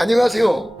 안녕하세요.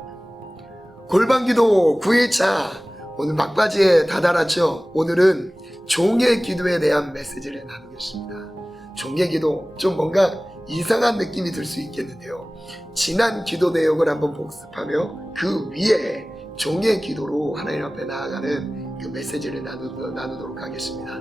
골방기도 9일차 오늘 막바지에 다다랐죠. 오늘은 종의 기도에 대한 메시지를 나누겠습니다. 종의 기도 좀 뭔가 이상한 느낌이 들 수 있겠는데요. 지난 기도 내용을 한번 복습하며 그 위에 종의 기도로 하나님 앞에 나아가는 그 메시지를 나누, 나누도록 하겠습니다.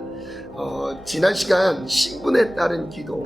어, 지난 시간 신분에 따른 기도,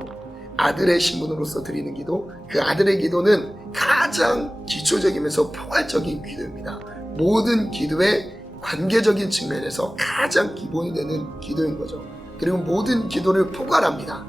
아들의 신분으로서 드리는 기도, 그 아들의 기도는 가장 기초적이면서 포괄적인 기도입니다. 모든 기도의 관계적인 측면에서 가장 기본이 되는 기도인 거죠. 그리고 모든 기도를 포괄합니다.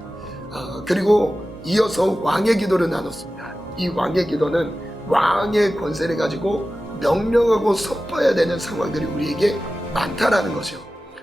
아, 그리고 이어서 왕의 기도를 나눴습니다. 이 왕의 기도는 왕의 권세를 가지고 명령하고 선포해야 되는 상황들이 우리에게 많다라는 것이요.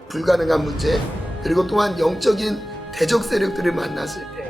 불가능한 문제, 그리고 또한 영적인 대적 세력들을 만났을 때,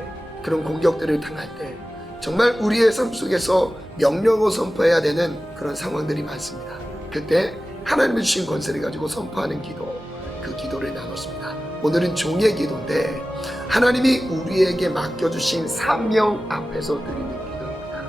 그런 공격들을 당할 때, 정말 우리의 삶 속에서 명령하고 선포해야 되는 그런 상황들이 많습니다. 그때 하나님이 주신 권세를 가지고 선포하는 기도, 그 기도를 나눴습니다. 오늘은 종의 기도인데 하나님이 우리에게 맡겨주신 사명 앞에서 드리는 기도입니다.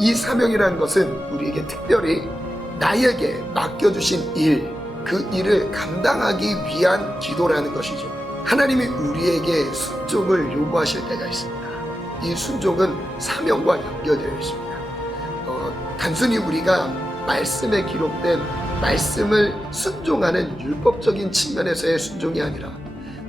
이 사명이라는 것은 우리에게 특별히 나에게 맡겨주신 일, 그 일을 감당하기 위한 기도라는 것이죠. 하나님이 우리에게 순종을 요구하실 때가 있습니다. 이 순종은 사명과 연결되어 있습니다. 어, 단순히 우리가 말씀에 기록된 말씀을 순종하는 율법적인 측면에서의 순종이 아니라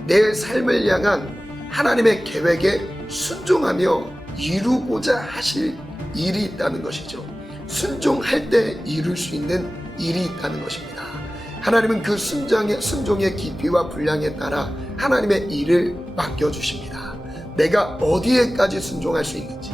내 삶을 향한 하나님의 계획에 순종하며 이루고자 하실 일이 있다는 것이죠. 순종할 때 이룰 수 있는 일이 있다는 것입니다. 하나님은 그 순종의, 순종의 깊이와 분량에 따라 하나님의 일을 맡겨주십니다. 내가 어디에까지 순종할 수 있는지,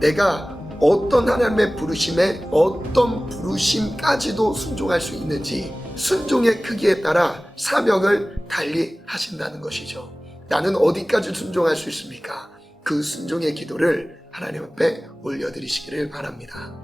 내가 어떤 하나님의 부르심에 어떤 부르심까지도 순종할 수 있는지 순종의 크기에 따라 사명을 달리 하신다는 것이죠. 나는 어디까지 순종할 수 있습니까? 그 순종의 기도를 하나님 앞에 올려드리시기를 바랍니다.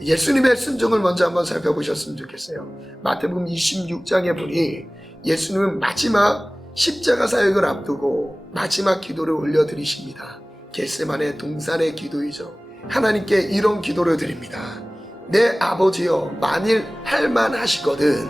예수님의 순종을 먼저 한번 살펴보셨으면 좋겠어요. 마태복음 26장에 보니 예수님은 마지막 십자가 사역을 앞두고 마지막 기도를 올려드리십니다. 겟세만의 동산의 기도이죠. 하나님께 이런 기도를 드립니다. 내 아버지여 만일 할만하시거든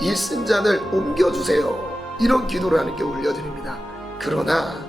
이 쓴잔을 옮겨주세요. 이런 기도를 하나님께 올려드립니다. 그러나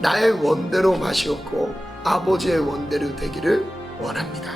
나의 원대로 마시옵고 아버지의 원대로 되기를 원합니다.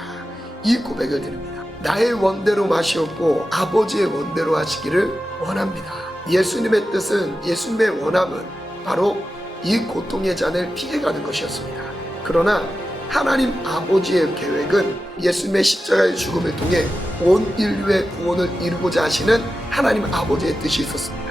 이 고백을 드립니다. 나의 원대로 마시옵고 아버지의 원대로 하시기를 원합니다. 예수님의 뜻은 예수님의 원함은 바로 이 고통의 잔을 피해가는 것이었습니다. 그러나 하나님 아버지의 계획은 예수님의 십자가의 죽음을 통해 온 인류의 구원을 이루고자 하시는 하나님 아버지의 뜻이 있었습니다.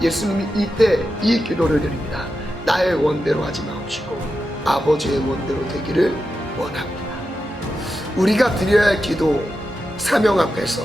예수님이 이때 이 기도를 드립니다. 나의 원대로 하지 마옵시고 아버지의 원대로 되기를 원합니다. 우리가 드려야 할 기도 사명 앞에서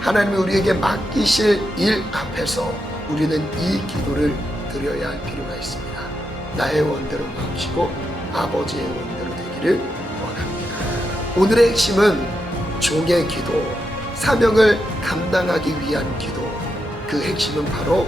하나님이 우리에게 맡기실 일 앞에서 우리는 이 기도를 드려야 할 필요가 있습니다. 나의 원대로 마옵시고 아버지의 원대로 되기를 원합니다. 오늘의 핵심은 종의 기도, 사명을 감당하기 위한 기도. 그 핵심은 바로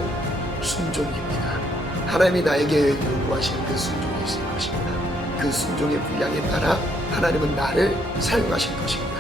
순종입니다. 하나님이 나에게 요구하시는 그 순종이 있을 것입니다. 그 순종의 분량에 따라 하나님은 나를 사용하실 것입니다.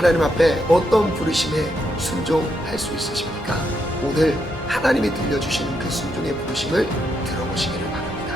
하나님 앞에 어떤 부르심에 순종할 수 있으십니까? 오늘 하나님이 들려주시는 그 순종의 부르심을 들어보시기를 바랍니다.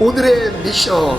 오늘의 미션.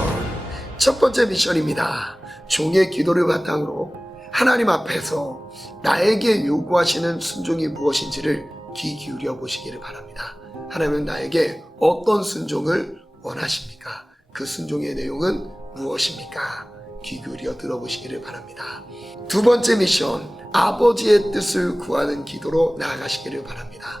첫 번째 미션입니다. 종의 기도를 바탕으로 하나님 앞에서 나에게 요구하시는 순종이 무엇인지를 귀 기울여 보시기를 바랍니다. 하나님은 나에게 어떤 순종을 원하십니까? 그 순종의 내용은 무엇입니까? 귀 기울여 들어보시기를 바랍니다. 두 번째 미션, 아버지의 뜻을 구하는 기도로 나아가시기를 바랍니다.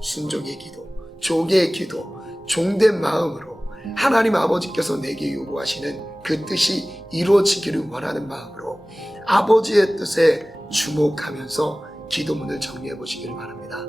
순종의 기도, 종의 기도, 종된 마음으로 하나님 아버지께서 내게 요구하시는 그 뜻이 이루어지기를 원하는 마음으로 아버지의 뜻에 주목하면서 기도문을 정리해 보시기를 바랍니다.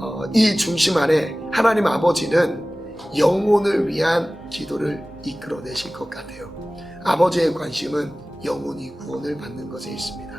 어, 이 중심 안에 하나님 아버지는 영혼을 위한 기도를 이끌어내실 것 같아요. 아버지의 관심은 영혼이 구원을 받는 것에 있습니다.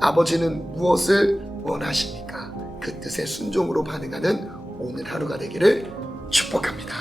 아버지는 무엇을 원하십니까? 그 뜻에 순종으로 반응하는 오늘 하루가 되기를 축복합니다.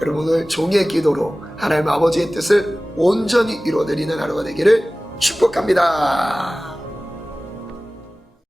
여러분 오늘 종의 기도로 하나님 아버지의 뜻을 온전히 이루어드리는 하루가 되기를 축복합니다.